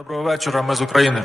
Доброго вечора, ми з України.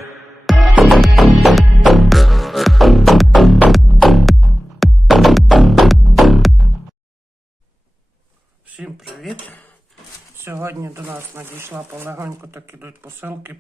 Всім привіт! Сьогодні до нас надійшла полегонько, так ідуть посилки.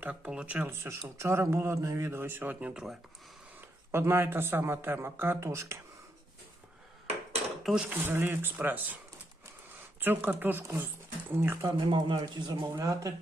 Так вийшло, що вчора було одне відео і сьогодні друге. Одна і та сама тема катушки. Катушки з Аліекспрес. Цю катушку ніхто не мав навіть і замовляти.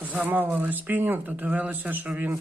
Замовили спінінг, додивилися, що він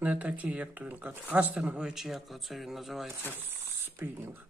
не такий, як то він каже, кастинговий, чи як це він називається спінінг.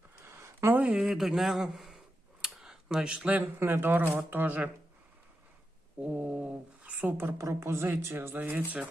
Ну і до нього знайшли недорого теж у суперпропозиціях, здається,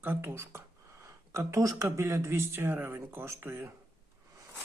катушка. Катушка біля 200 гривень коштує.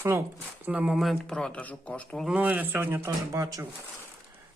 Ну, на момент продажу коштувала. Ну, я сьогодні теж бачив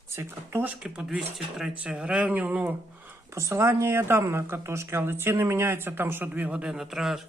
ці катушки по 230 гривень. Ну, посилання я дам на катушки, але ціни міняються там що 2 години. Треба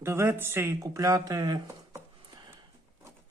дивитися і купляти.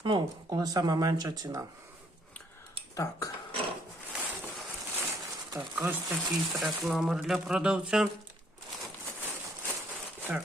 Ну, коли сама менша ціна. Так. Так, ось такий трек номер для продавця. Так.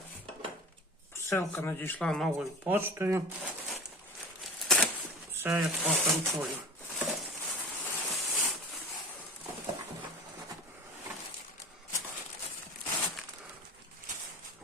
Ссылка надійшла новою поштою. Все як по контролю.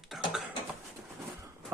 Так.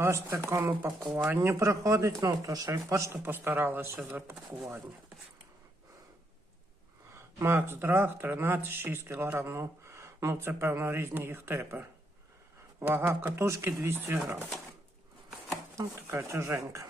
Ось в такому пакуванні приходить. Ну, то що і пошта постаралася за пакування. Макс Драг 13,6 кг. Ну, ну це певно різні їх типи. Вага катушки 200 грам. Ну, така тяженька.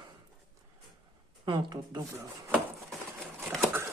Ну, тут дубльон. Так.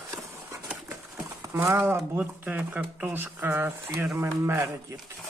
Мала бути катушка фірми Meredith.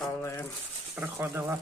Але приходила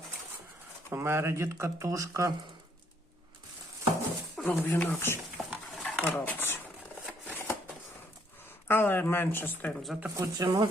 у Meredith катушка. Ну, в інакшій коробці. Але менше з тим. За таку ціну.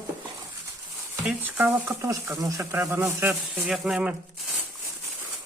І цікава катушка. Ну, ще треба навчитися, як ними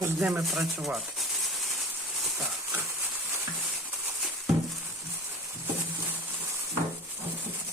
з ними працювати. Так.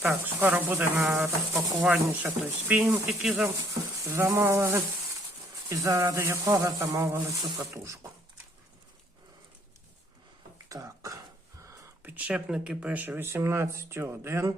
Так, скоро буде на розпакуванні ще той спінінг, який зам- замовили. І заради якого замовили цю катушку. Так. Підшипники пише 18,1.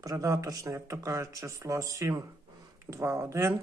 Придаточне, як то кажуть, число 721.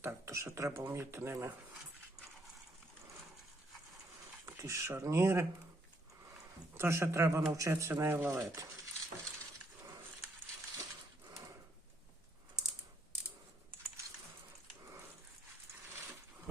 Так, то ще треба вміти ними. Якісь шарніри. То ще треба навчитися нею ловити.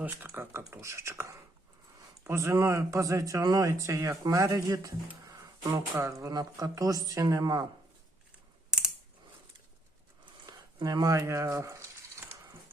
Ось така катушечка. Позиціонується як Meredith. Ну кажу, на катушці нема. Немає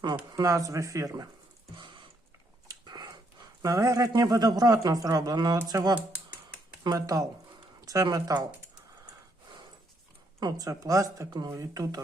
ну, назви фірми. На вигляд ніби добротно зроблено, оце от метал. Це метал. Ну, це пластик, ну і тут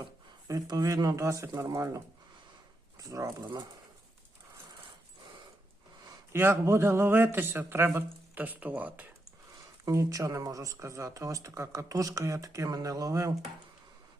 відповідно досить нормально зроблено. Як буде ловитися, треба тестувати. Нічого не можу сказати. Ось така катушка, я такими не ловив.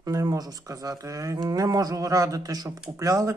Не можу сказати. Не можу радити, щоб купляли.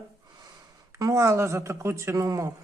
Ну, але за таку ціну мо-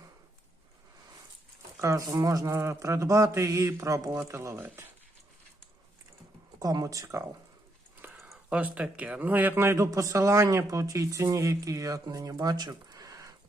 кажу, можна придбати і пробувати ловити. Кому цікаво. Ось таке. Ну, як знайду посилання по тій ціні, які я нині бачив,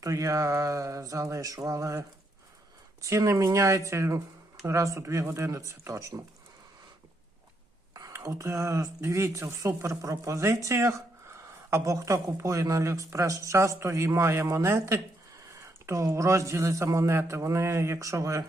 то я залишу, але ціни міняються раз у дві години, це точно. От е, дивіться в суперпропозиціях, або хто купує на Аліекспрес часто і має монети, то в розділі за монети вони, якщо ви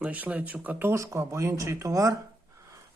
знайшли цю катушку або інший товар,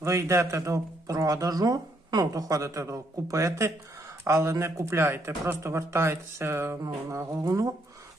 ви йдете до продажу, ну, доходите до купити, але не купляєте, просто вертаєтеся ну, на головну,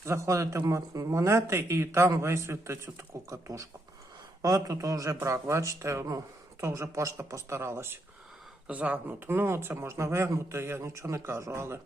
заходите в монети і там висвітите цю таку катушку. От тут вже брак, бачите, ну, то вже пошта постаралася загнути. Ну, це можна вигнути, я нічого не кажу, але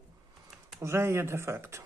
вже є дефект.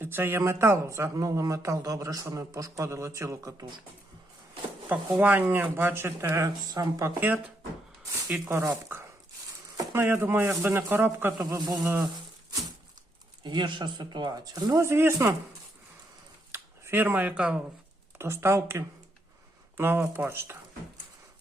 І це є метал, загнули метал, добре, що не пошкодило цілу катушку. Пакування, бачите, сам пакет і коробка. Ну, я думаю, якби не коробка, то би була гірша ситуація. Ну, звісно, фірма, яка доставки, нова почта.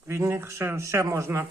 Від них ще, ще можна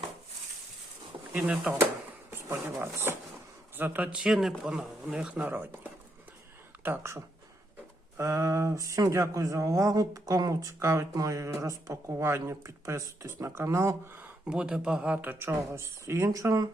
і не того сподіватися. Зато ціни в них народні. Так що. Е, всім дякую за увагу. Кому цікавить моє розпакування, підписуйтесь на канал. Буде багато чогось іншого.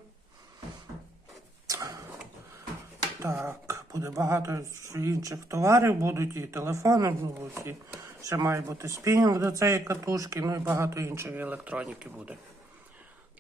Так, буде багато інших товарів, будуть і телефони, будуть і ще має бути спінінг до цієї катушки, ну і багато іншої електроніки буде.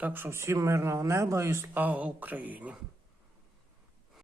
Так що всім мирного неба і слава Україні!